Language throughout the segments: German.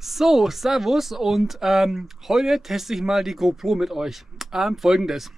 So, Servus und ähm, heute teste ich mal die GoPro mit euch. Ähm, Folgendes.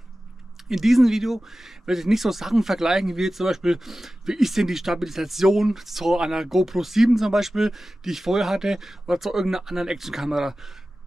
In diesem Video werde ich nicht so Sachen vergleichen wie zum Beispiel, wie ist denn die Stabilisation zu einer GoPro 7 zum Beispiel, die ich vorher hatte, oder zu irgendeiner anderen Actionkamera.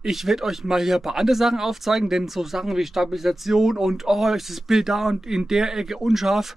Ich werde euch mal hier ein paar andere Sachen aufzeigen, denn so Sachen wie Stabilisation und oh, ist das Bild da und in der Ecke unscharf,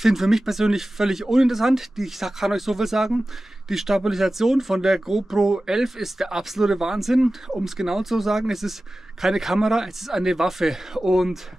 sind für mich persönlich völlig uninteressant. Ich kann euch so viel sagen. Die Stabilisation von der GoPro 11 ist der absolute Wahnsinn. Um es genau zu sagen, es ist keine Kamera, es ist eine Waffe. Und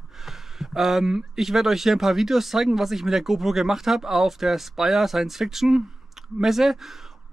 ähm, ich werde euch hier ein paar Videos zeigen, was ich mit der GoPro gemacht habe auf der Spire Science Fiction Messe.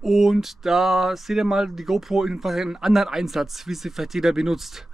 Und da seht ihr mal die GoPro in einem anderen Einsatz, wie sie vielleicht jeder benutzt.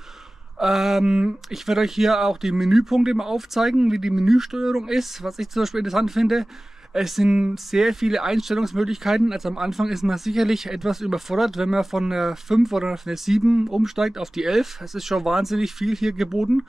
Ähm, ich werde euch hier auch die Menüpunkte mal aufzeigen, wie die Menüsteuerung ist, was ich zum Beispiel interessant finde. Es sind sehr viele Einstellungsmöglichkeiten. Also am Anfang ist man sicherlich etwas überfordert, wenn man von der 5 oder von der 7 umsteigt auf die 11. Es ist schon wahnsinnig viel hier geboten.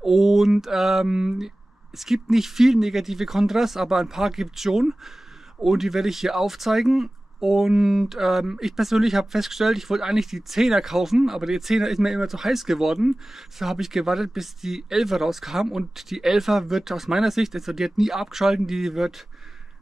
Und ähm, es gibt nicht viel negative Kontrast, aber ein paar gibt es schon. Und die werde ich hier aufzeigen. Und ähm, ich persönlich habe festgestellt, ich wollte eigentlich die 10er kaufen, aber die 10er ist mir immer zu heiß geworden. So habe ich gewartet, bis die 11er rauskam. Und die 11er wird aus meiner Sicht, also die hat nie abgeschalten, die wird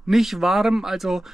nicht warm. Also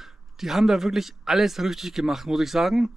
die haben da wirklich alles richtig gemacht, muss ich sagen.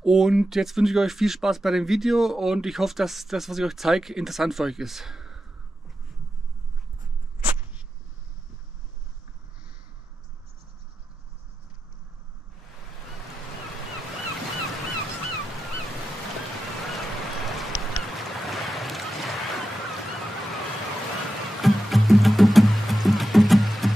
Und jetzt wünsche ich euch viel Spaß bei dem Video und ich hoffe, dass das, was ich euch zeige, interessant für euch ist.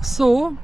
So,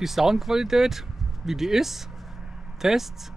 die Soundqualität, wie die ist. Tests.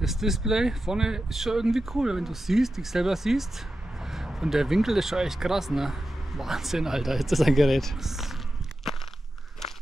Das Display vorne ist schon irgendwie cool, wenn du siehst, dich selber siehst. Und der Winkel ist schon echt krass, ne? Wahnsinn, Alter, ist das ein Gerät.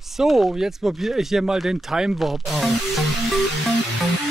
So, jetzt probiere ich hier mal den Time Warp aus.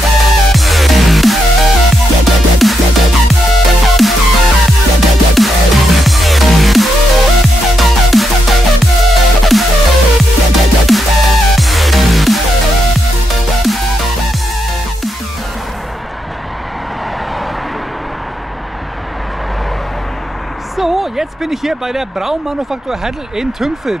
Bin ich hier bei der Braumanufaktur Hertel in Tümpfeld.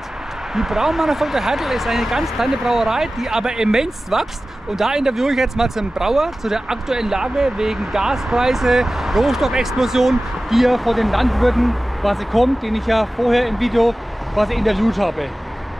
Die Braumanufaktur Hertel ist eine ganz kleine Brauerei, die aber immens wächst. Und da interviewe ich jetzt mal zum Brauer, zu der aktuellen Lage wegen Gaspreise, Rohstoffexplosion, die ja vor den Landwirten quasi kommt, den ich ja vorher im Video quasi interviewt habe.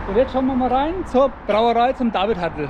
Und jetzt schauen wir mal rein zur Brauerei, zum David Hertel.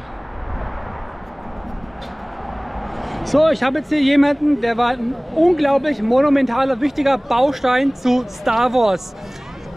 So, ich habe jetzt hier jemanden, der war ein unglaublich monumentaler, wichtiger Baustein zu Star Wars.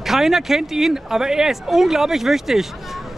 Keiner kennt ihn, aber er ist unglaublich wichtig.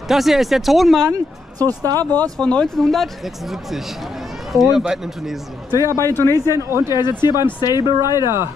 Das hier ist der Tonmann zu Star Wars von 1976. Und Dreharbeiten in Tunesien. Dreharbeiten in Tunesien und er ist jetzt hier beim Saber Rider.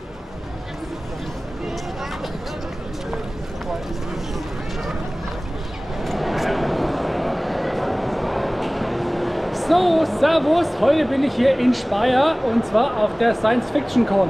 So, Servus, heute bin ich hier in Speyer und zwar auf der Science Fiction Con.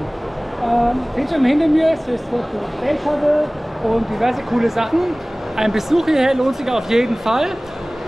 Ähm, hinter mir ist das Space Shuttle und diverse coole Sachen. Ein Besuch hierher lohnt sich auf jeden Fall.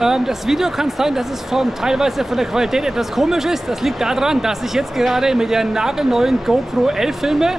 Ähm, das Video kann sein, dass es von, teilweise von der Qualität etwas komisch ist. Das liegt daran, dass ich jetzt gerade mit der nagelneuen GoPro 11 filme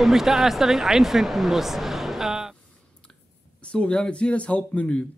und mich da erst wenig einfinden muss. Äh so, wir haben jetzt hier das Hauptmenü,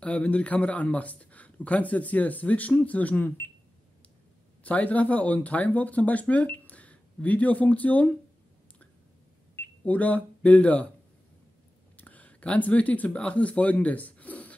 äh, wenn du die Kamera anmachst. Du kannst jetzt hier switchen zwischen Zeitraffer und Time Warp zum Beispiel, Videofunktion oder Bilder. Ganz wichtig zu beachten ist folgendes.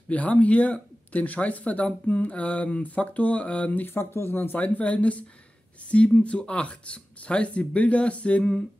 Wir haben hier den scheißverdammten ähm, Faktor, äh, nicht Faktor, sondern Seitenverhältnis 7 zu 8. Das heißt, die Bilder sind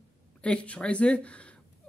echt scheiße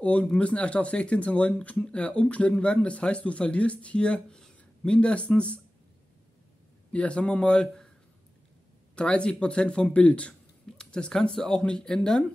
und müssen erst auf 16 zu 9 äh, umgeschnitten werden. Das heißt, du verlierst hier mindestens, ja, sagen wir mal, 30% vom Bild. Das kannst du auch nicht ändern,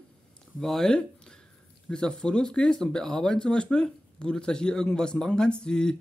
weil wenn du jetzt auf Fotos gehst und bearbeiten zum Beispiel, wo du jetzt hier irgendwas machen kannst, wie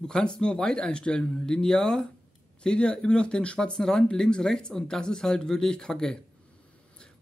du kannst nur weit einstellen, linear, seht ihr immer noch den schwarzen Rand links, rechts und das ist halt wirklich kacke.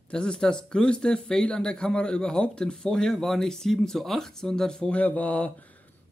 Das ist das größte Fail an der Kamera überhaupt, denn vorher war nicht 7 zu 8, sondern vorher war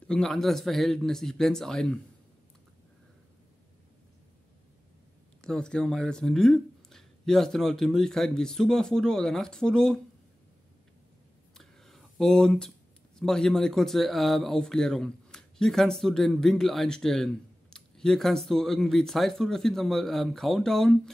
irgendein anderes Verhältnis. Ich blende es ein. So, jetzt gehen wir mal ins Menü. Hier hast du noch die Möglichkeiten wie Superfoto oder Nachtfoto. Und jetzt mache ich hier mal eine kurze äh, Aufklärung. Hier kannst du den Winkel einstellen. Hier kannst du irgendwie Zeit fotografieren, sagen wir mal ähm, Countdown.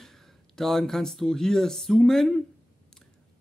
Dann kannst du hier zoomen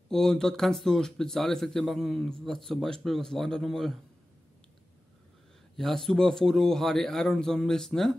und dort kannst du Spezialeffekte machen, was zum Beispiel, was waren da nochmal? Ja, Superfoto, HDR und so ein Mist, ne?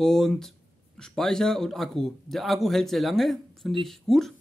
Und Speicher und Akku. Der Akku hält sehr lange, finde ich gut.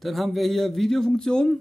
Dann haben wir hier Videofunktion.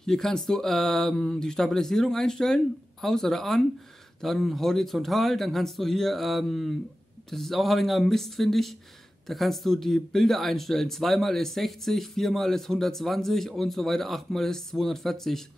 Hier kannst du ähm, die Stabilisierung einstellen, aus oder an. Dann horizontal, dann kannst du hier, ähm, das ist auch ein Mist, finde ich, da kannst du die Bilder einstellen. Zweimal ist 60, viermal ist 120 und so weiter, achtmal ist 240.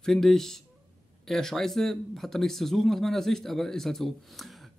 Finde ich eher scheiße, hat da nichts zu suchen aus meiner Sicht, aber ist halt so.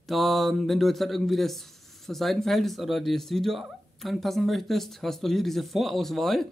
Dann, wenn du jetzt halt irgendwie das Seitenverhältnis oder das Video anpassen möchtest, hast du hier diese Vorauswahl,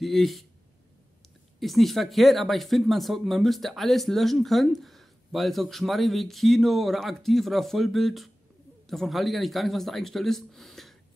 die ich ist nicht verkehrt, aber ich finde, man, man müsste alles löschen können, weil so Geschmarri wie Kino oder Aktiv oder Vollbild, davon halte ich eigentlich gar nicht, was da eingestellt ist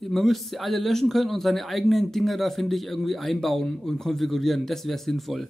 man müsste sie alle löschen können und seine eigenen Dinge da, finde ich, irgendwie einbauen und konfigurieren. Das wäre sinnvoll.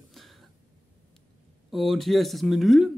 Und hier ist das Menü,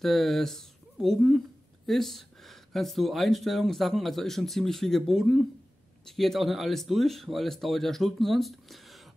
das oben ist. Kannst du Einstellungen, Sachen, also ist schon ziemlich viel geboten. Ich gehe jetzt auch nicht alles durch, weil es dauert ja Stunden sonst.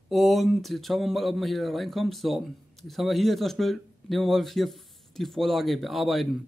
Und jetzt schauen wir mal, ob man hier reinkommt. So, jetzt haben wir hier zum Beispiel, nehmen wir mal hier die Vorlage bearbeiten.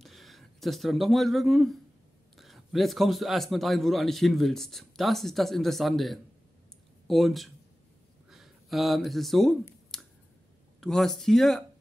Jetzt das dran nochmal drücken und jetzt kommst du erstmal dahin, wo du eigentlich hin willst. Das ist das Interessante. Und ähm, es ist so, du hast hier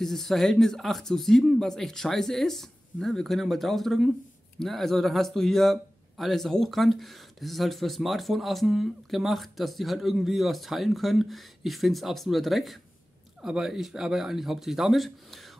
dieses Verhältnis 8 zu 7, was echt scheiße ist. Ne, wir können ja mal draufdrücken. Ne, also dann hast du hier alles hochkant. Das ist halt für Smartphone-Affen gemacht, dass die halt irgendwie was teilen können. Ich finde es absoluter Dreck. Aber ich arbeite eigentlich hauptsächlich damit.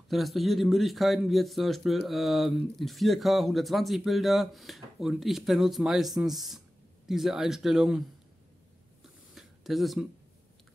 Dann hast du hier die Möglichkeiten, wie jetzt zum Beispiel ähm, in 4K 120 Bilder und ich benutze meistens diese Einstellung. Das ist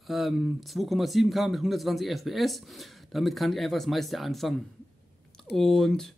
ähm, 2,7K mit 120 FPS. Damit kann ich einfach das meiste anfangen. Und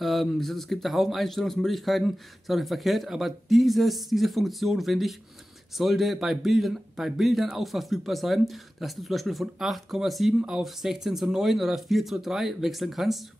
ähm, es gibt da Haufen Einstellungsmöglichkeiten, ist auch nicht verkehrt, aber dieses, diese Funktion finde ich sollte bei Bildern, bei Bildern auch verfügbar sein, dass du zum Beispiel von 8,7 auf 16 zu 9 oder 4 zu 3 wechseln kannst,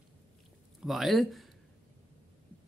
weil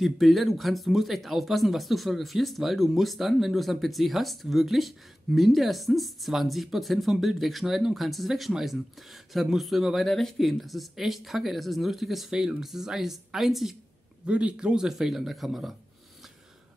die Bilder, du kannst, du musst echt aufpassen, was du fotografierst, weil du musst dann, wenn du es am PC hast, wirklich mindestens 20% vom Bild wegschneiden und kannst es wegschmeißen. Deshalb musst du immer weiter weggehen. Das ist echt kacke, das ist ein richtiges Fail und das ist eigentlich das einzig wirklich große Fail an der Kamera.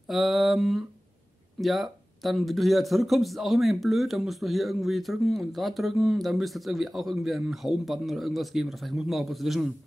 Ähm, ja, dann, wenn du hier zurückkommst, ist auch immer blöd. Dann musst du hier irgendwie drücken und da drücken. Dann müsste es irgendwie auch irgendwie einen Home-Button oder irgendwas geben. Oder vielleicht muss man auch was wischen.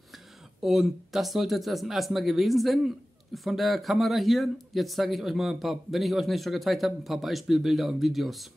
Und das sollte jetzt erstmal gewesen sein von der Kamera hier. Jetzt zeige ich euch mal ein paar, wenn ich euch nicht schon gezeigt habe, ein paar Beispielbilder und Videos.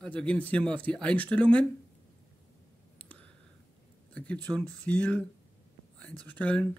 Also gehen jetzt hier mal auf die Einstellungen. Da gibt es schon viel einzustellen.